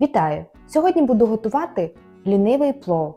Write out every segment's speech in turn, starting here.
Вітаю! Сьогодні буду готувати лінивий плов,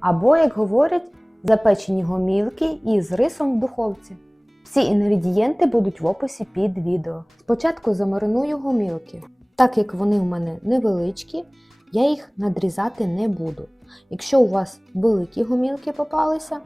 або, як говорять, запечені гомілки із рисом в духовці. Всі інгредієнти будуть в описі під відео. Спочатку замариную гомілки. Так як вони в мене невеличкі, я їх надрізати не буду. Якщо у вас великі гомілки попалися,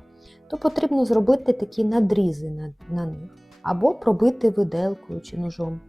то потрібно зробити такі надрізи на, на них або пробити виделкою чи ножом.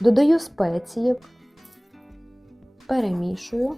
Додаю спеції, перемішую,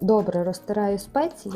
добре розтираю спеції.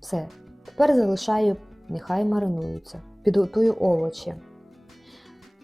Все. Тепер залишаю, нехай маринуються. Підготую овочі.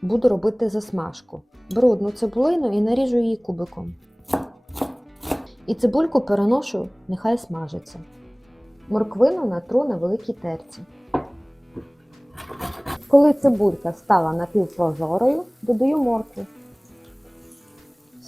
Буду робити засмажку. Беру одну цибулину і наріжу її кубиком. І цибульку переношу, нехай смажиться. Морквину натру на великій терці. Коли цибулька стала напівпрозорою, додаю моркву.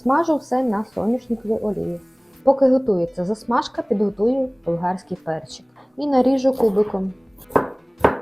Смажу все на соняшниковій олії. Поки готується засмажка, підготую болгарський перчик і наріжу кубиком.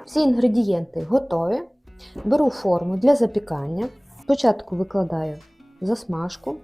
Всі інгредієнти готові. Беру форму для запікання. Спочатку викладаю засмажку,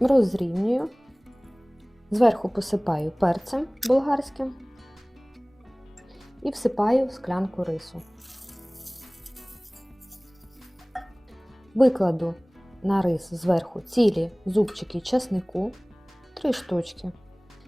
розрівнюю, зверху посипаю перцем болгарським і всипаю в склянку рису. Викладу на рис зверху цілі зубчики часнику, 3 штучки.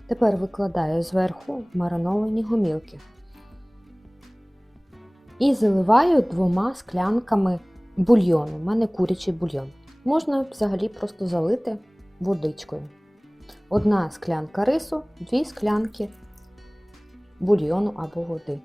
Тепер викладаю зверху мариновані гомілки. І заливаю двома склянками бульйону. У мене курячий бульйон. Можна взагалі просто залити водичкою. Одна склянка рису, дві склянки бульйону або води.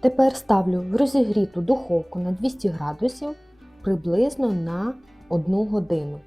Тепер ставлю в розігріту духовку на 200 градусів приблизно на 1 годину.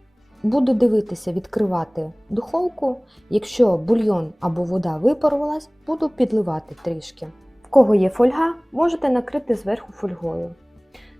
Буду дивитися, відкривати духовку. Якщо бульйон або вода випарувалась, буду підливати трішки. В кого є фольга, можете накрити зверху фольгою.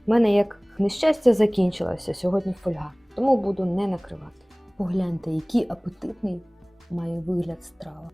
У мене, як нещастя, закінчилася сьогодні фольга, тому буду не накривати. Погляньте, який апетитний має вигляд страва.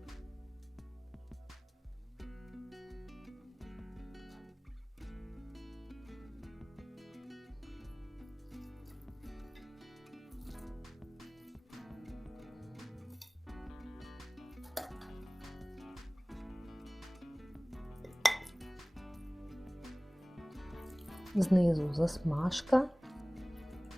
Знизу засмажка.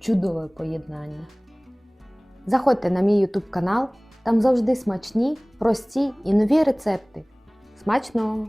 Чудове поєднання. Заходьте на мій YouTube канал, там завжди смачні, прості і нові рецепти. Смачного!